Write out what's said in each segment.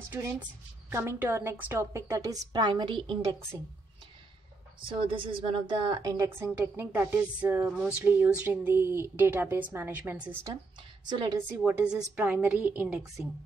Students, coming to our next topic that is primary indexing. So this is one of the indexing technique that is uh, mostly used in the database management system. So let us see what is this primary indexing.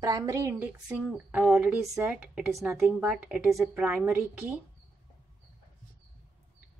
Primary indexing I already said it is nothing but it is a primary key.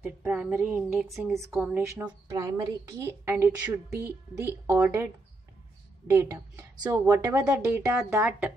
The primary indexing is combination of primary key and it should be the ordered data. So whatever the data that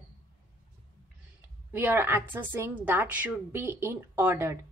we are accessing that should be in ordered.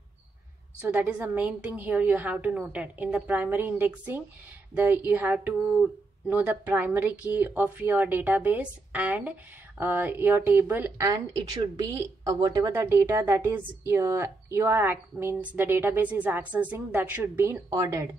So that is the main thing here you have to note it. In the primary indexing the you have to know the primary key of your database and uh, your table and it should be uh, whatever the data that is your you are means the database is accessing that should be in ordered.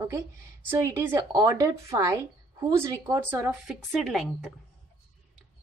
Okay? So it is a ordered file whose records are of fixed length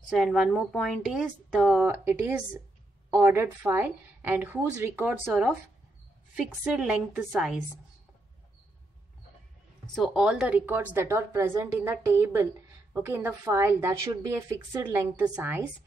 so and one more point is the it is ordered file and whose records are of fixed length size. So all the records that are present in the table okay in the file that should be a fixed length size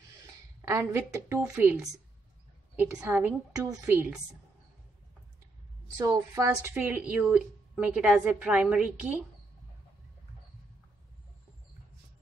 and with two fields. It is having two fields. So first field you make it as a primary key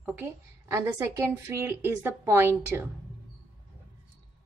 okay and the second field is the pointer.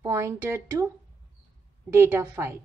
Pointer to data file.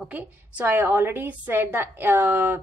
Okay? So i already said the uh,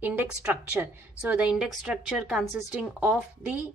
index structure. So the index structure consisting of the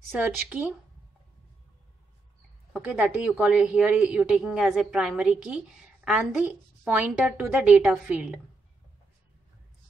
search key. Okay? That you call it here you taking as a primary key and the pointer to the data field.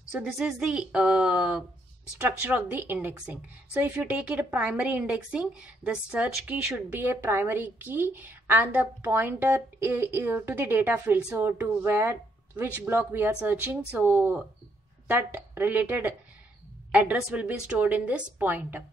So this is the uh, structure of the indexing. So if you take it a primary indexing the search key should be a primary key and the pointer to the data field. So to where which block we are searching. So that related address will be stored in this pointer.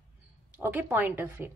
Okay pointer field.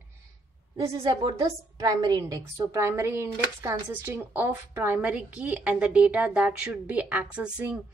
This is about this primary index. So primary index consisting of primary key and the data that should be accessing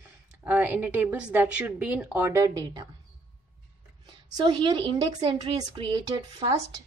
uh, in the tables that should be in order data so here index entry is created first.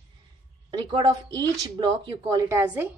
Record of each block you call it as a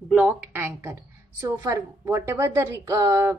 block anchor. So for whatever the uh,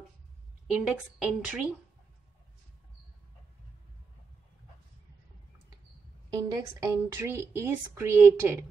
index entry index entry is created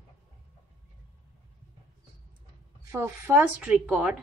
for first record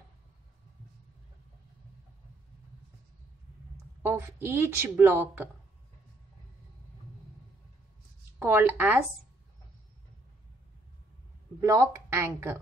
of each block called as block anchor.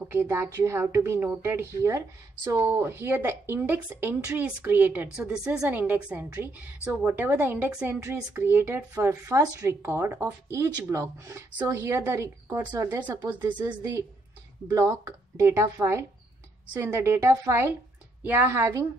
Okay that you have to be noted here. So here the index entry is created. So this is an index entry. So whatever the index entry is created for first record of each block. So here the records are there. Suppose this is the block data file. So in the data file you are having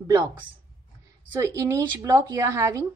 blocks. So in each block you are having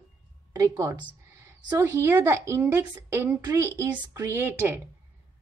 records. So here the index entry is created.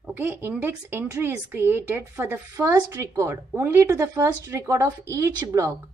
Okay index entry is created for the first record only to the first record of each block.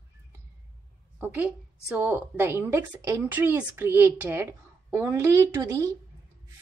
Okay so the index entry is created only to the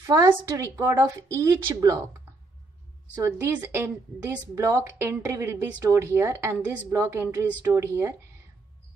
first record of each block. So this en this block entry will be stored here and this block entry is stored here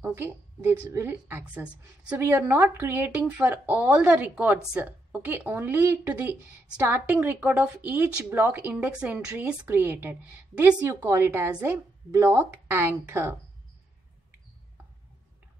okay this will access. So we are not creating for all the records okay only to the starting record of each block index entry is created. This you call it as a block anchor.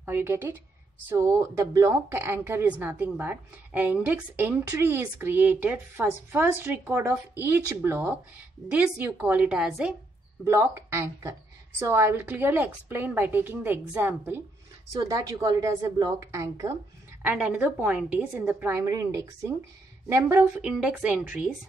Or you get it? So the block anchor is nothing but an index entry is created first first record of each block. This you call it as a block anchor so i will clearly explain by taking the example. So that you call it as a block anchor. And another point is in the primary indexing number of index entries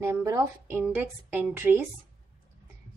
number of index entries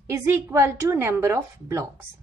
is equal to number of blocks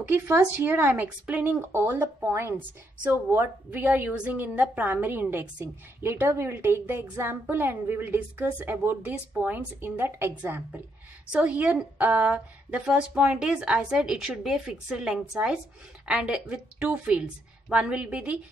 okay first here i am explaining all the points. So what we are using in the primary indexing. Later we will take the example and we will discuss about these points in that example. So here uh, the first point is i said it should be a fixed length size and with two fields. One will be the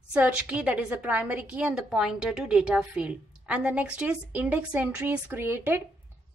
search key that is the primary key and the pointer to data field. And the next is index entry is created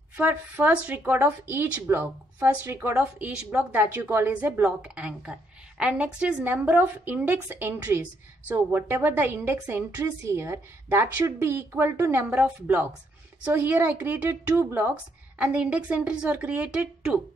for first record of each block first record of each block that you call is a block anchor. And next is number of index entries. So whatever the index entries here that should be equal to number of blocks. So here i created two blocks and the index entries are created two.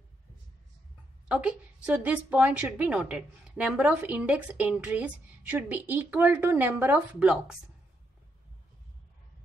Okay? So this point should be noted. Number of index entries should be equal to number of blocks.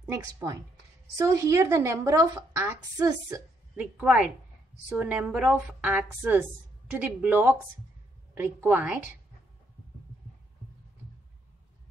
Next point. So here the number of access required so number of access to the blocks required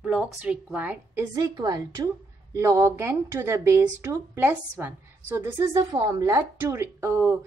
blocks required is equal to log n to the base 2 plus 1 so this is the formula to uh,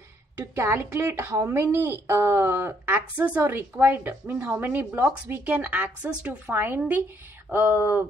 to calculate how many uh, access are required. I mean how many blocks we can access to find the uh,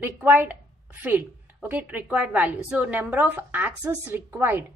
required field okay required value. So number of access required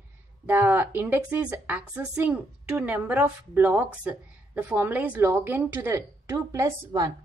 the index is accessing to number of blocks. The formula is log to the 2 plus 1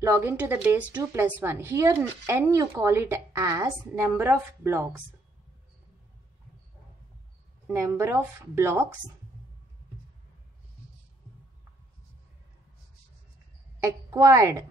log to the base 2 plus 1 here n you call it as number of blocks. Number of blocks. Acquired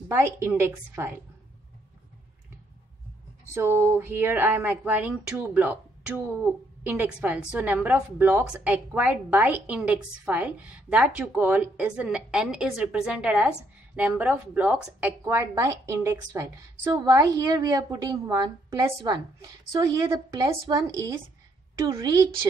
by index file so here i am acquiring two block two index files so number of blocks acquired by index file that you call is n is represented as number of blocks acquired by index file. So why here we are putting 1 plus 1. So here the plus 1 is to reach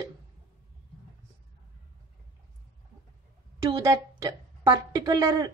to that particular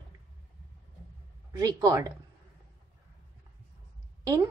record in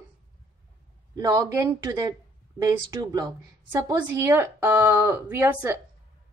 log n to the base 2 block. Suppose here uh, we are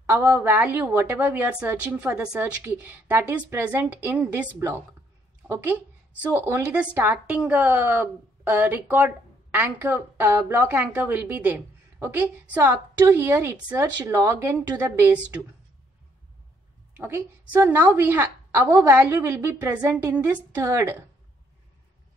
our value whatever we are searching for the search key that is present in this block. Okay? So only the starting uh, uh, record anchor uh, block anchor will be there. Okay? So up to here it search log n to the base 2 okay? So now we have our value will be present in this third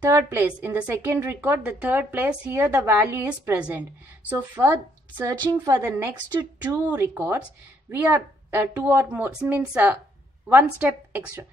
third place in the second record the third place here the value is present so for searching for the next two records we are uh, two or more means uh, one step extra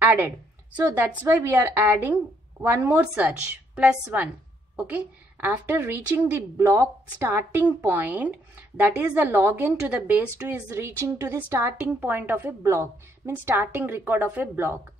added so that's why we are adding one more search plus 1. Okay. After reaching the block starting point that is the log n to the base 2 is reaching to the starting point of a block means starting record of a block.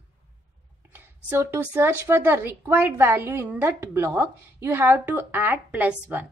So to search for the required value in that block you have to add plus 1.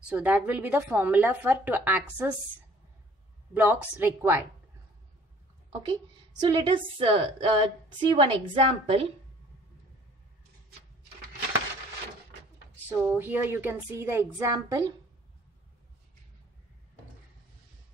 So that will be the formula for to access blocks required. Okay. So let us uh, uh, see one example. So here you can see the example.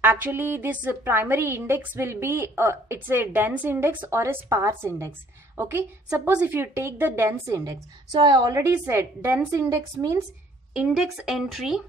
Actually this primary index will be, uh, it's a dense index or a sparse index. Okay. Suppose if you take the dense index. So I already said dense index means index entry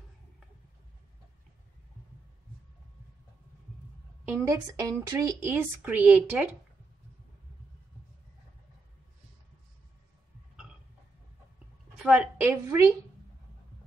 index entry is created for every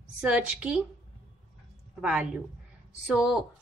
search key value. So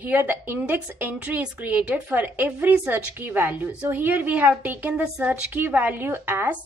here the index entry is created for every search key value. So here we have taken the search key value as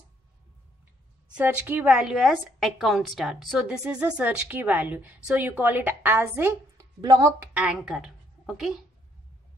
search key value as account start. So this is the search key value. So you call it as a block anchor. Okay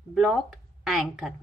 block anchor.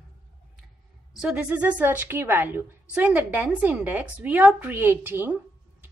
So this is a search key value. So in the dense index, we are creating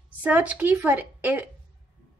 search key for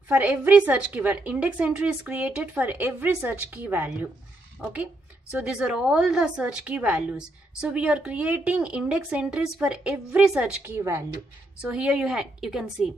for every search key value. Index entry is created for every search key value. Okay. So these are all the search key values. So we are creating index entries for every search key value. So here you, have you can see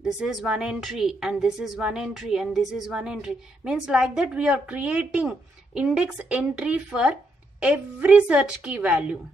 this is one entry and this is one entry and this is one entry. Means like that we are creating index entry for every search key value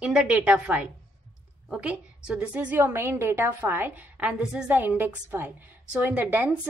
in the data file okay so this is your main data file and this is the index file so in the dense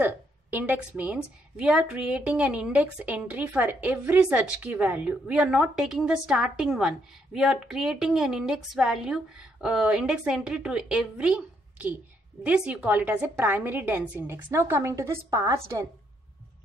index means we are creating an index entry for every search key value. We are not taking the starting one. We are creating an index value, uh, index entry to every key. This you call it as a primary dense index. Now coming to the sparse dense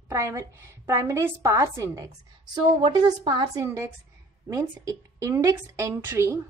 primary primary sparse index. So what is a sparse index? Means it index entry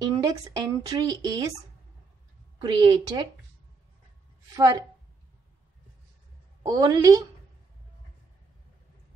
index entry is created for only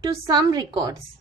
to some records.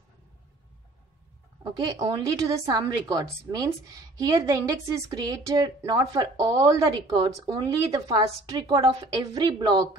Okay only to the some records. Means here the index is created not for all the records only the first record of every block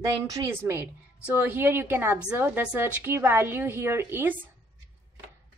the entry is made. So here you can observe the search key value here is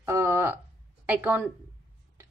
uh, account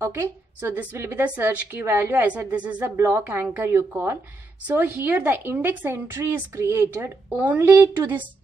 okay so this will be the search key value. I said this is the block anchor you call. So here the index entry is created only to this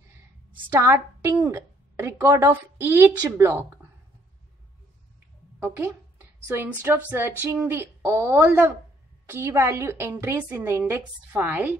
starting record of each block. Okay? So instead of searching the all the key value entries in the index file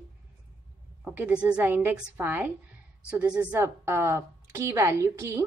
okay this is the index file. So this is the uh, key value key.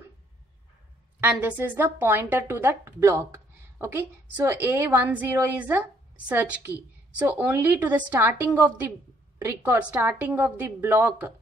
And this is the pointer to that block okay? So a10 is a search key. So only to the starting of the record starting of the block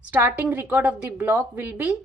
starting record of the block will be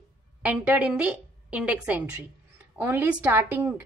entered in the index entry. Only starting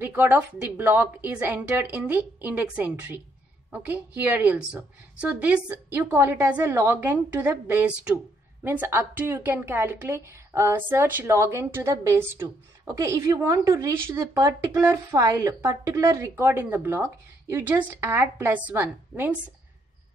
record of the block is entered in the index entry. Okay? Here also. So this you call it as a log n to the base 2 means up to you can calculate uh, search log n to the base 2 okay if you want to reach to the particular file particular record in the block you just add plus 1 means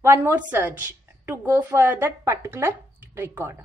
one more search to go for that particular record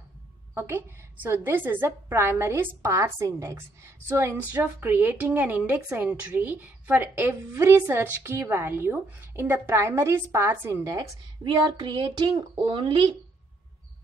okay so this is a primary sparse index. So instead of creating an index entry for every search key value in the primary sparse index, we are creating only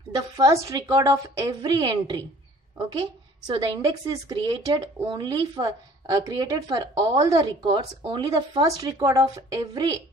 the first record of every entry. Okay. So the index is created only for uh, created for all the records. Only the first record of every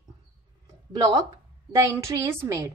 block the entry is made.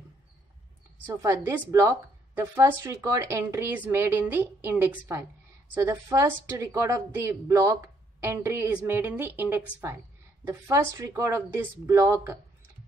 So for this block the first record entry is made in the index file. So the first record of the block entry is made in the index file. The first record of this block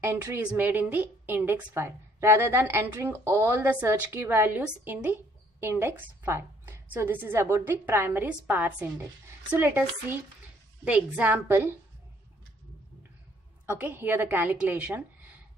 entry is made in the index file rather than entering all the search key values in the index file. So this is about the primary sparse index. So let us see the example. Okay, here the calculation.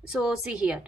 So see here.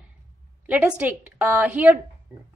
Let us take uh, here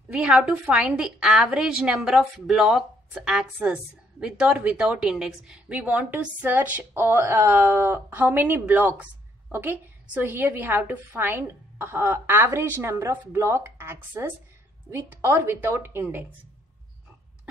we have to find the average number of blocks access with or without index we want to search or uh, how many blocks okay so here we have to find uh, average number of block access with or without index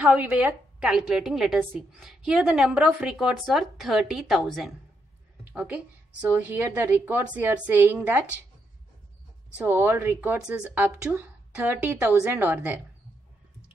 how we are calculating let us see here the number of records are 30000 okay so here the records here saying that so all records is up to 30,000 are there.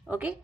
Okay.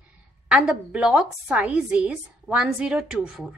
And the block size is 1024.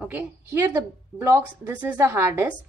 Okay. Here the blocks, this is the hard disk.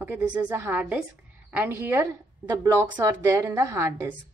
Okay. This is the hard disk. And here the blocks are there in the hard disk.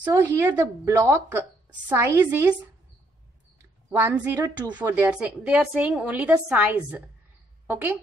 So here the block size is 1024 they are saying they are saying only the size okay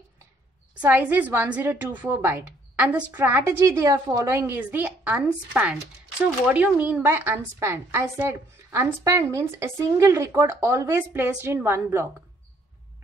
size is 1024 byte and the strategy they are following is the unspanned. So what do you mean by unspanned? I said unspanned means a single record always placed in one block.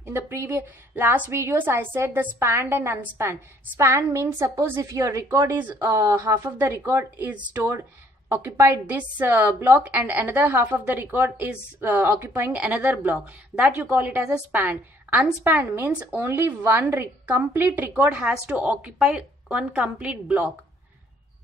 In the previous last videos, I said the spanned and unspanned. Span means suppose if your record is uh, half of the record is stored occupied this uh, block and another half of the record is uh, occupying another block. That you call it as a span. Unspanned means only one re complete record has to occupy one complete block.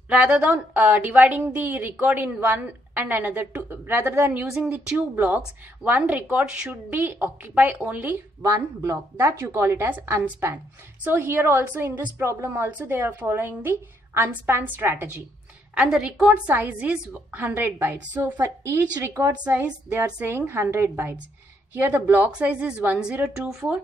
Rather than uh, dividing the record in one and another two rather than using the two blocks one record should be occupy only one block. That you call it as unspanned so here also in this problem also they are following the unspanned strategy and the record size is 100 bytes. So for each record size they are saying 100 bytes. Here the block size is 1024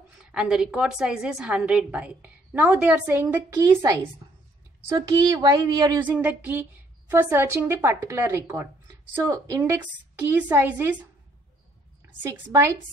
and the record size is 100 byte. Now they are saying the key size. So key why we are using the key? For searching the particular record. So index key size is 6 bytes.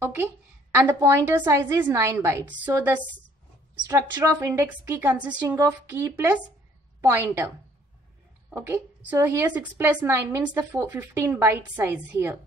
Okay? And the pointer size is 9 bytes. So the structure of index key consisting of key plus pointer. Okay? So here 6 plus 9 means the 4, 15 byte size here.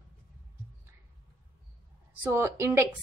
So index.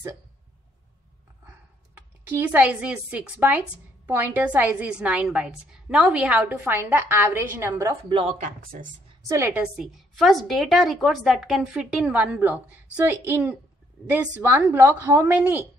Key size is 6 bytes pointer size is 9 bytes. Now we have to find the average number of block access so let us see. First data records that can fit in one block. So in this one block how many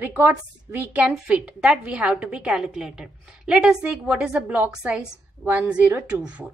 records we can fit that we have to be calculated. Let us see what is the block size? 1024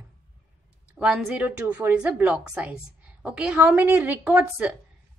1024 is a block size. Okay how many records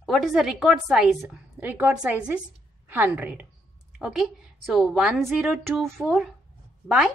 what is the record size? Record size is 100 okay so 1024 by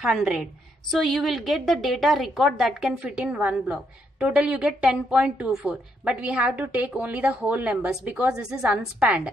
100 so you will get the data record that can fit in one block. Total you get 10.24 but we have to take only the whole numbers because this is unspanned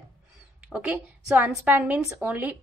okay? So unspanned means only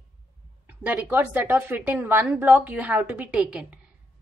the records that are fit in one block you have to be taken.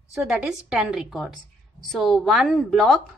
So that is 10 records. So one block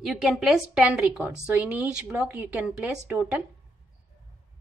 you can place 10 records. So in each block you can place total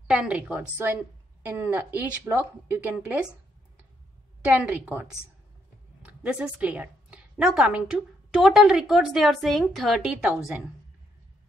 10 records. So in in each block you can place 10 records. This is clear. Now coming to total records they are saying 30000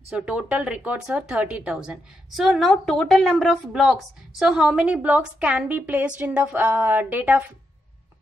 so total records are 30,000. So now total number of blocks. So how many blocks can be placed in the uh, data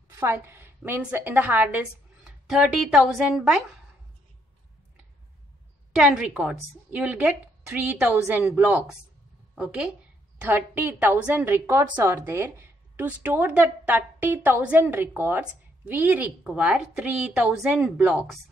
file means in the hard disk 30,000 by 10 records. You will get 3000 blocks. Okay. 30,000 records are there. To store the 30,000 records, we require 3000 blocks.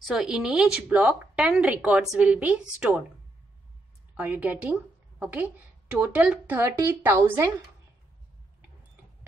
So in each block 10 records will be stored. Are you getting? Okay. Total 30,000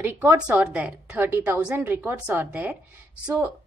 records are there. 30,000 records are there. So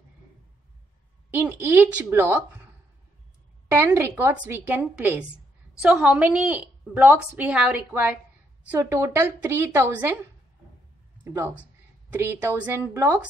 in each block 10 records we can place. So how many blocks we have required? So total 3000 blocks. 3000 blocks.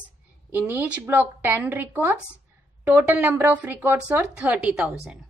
In each block 10 records total number of records are 30,000.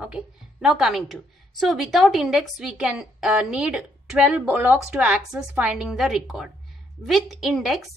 Okay. Now coming to. So without index we can uh, need 12 blocks to access finding the record. With index,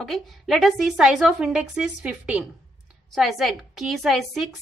okay, let us see size of index is 15. So I said key size 6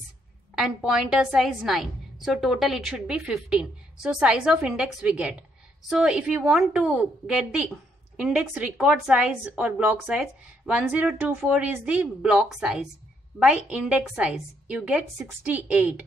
and pointer size 9. So total it should be 15. So size of index we get. So if you want to get the index record size or block size, 1024 is the block size by index size you get 68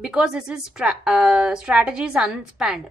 because this is uh, strategy is unspanned.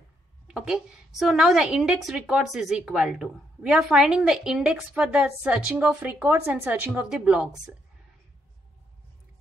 Okay? So now the index records is equal to. We are finding the index for the searching of records and searching of the blocks.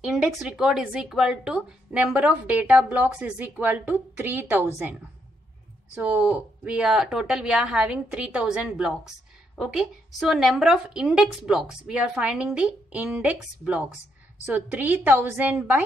Index record is equal to number of data blocks is equal to 3000 so we are total we are having 3000 blocks. Okay? So number of index blocks. We are finding the index blocks so 3000 by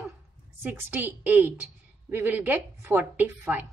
68 we will get 45.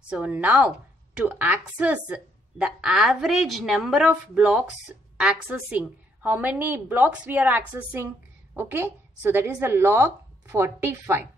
So now to access the average number of blocks accessing how many blocks we are accessing? Okay so that is the log 45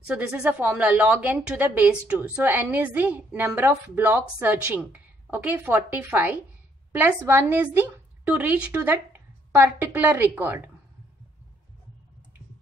so this is a formula log n to the base 2 so n is the number of blocks searching. Okay 45 plus 1 is the to reach to that particular record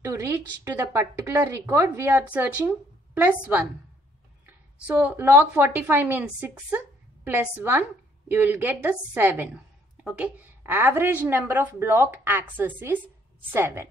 to reach to the particular record we are searching plus 1 so log 45 means 6 plus 1 you will get the 7 okay? Average number of block access is 7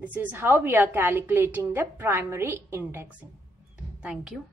this is how we are calculating the primary indexing. Thank you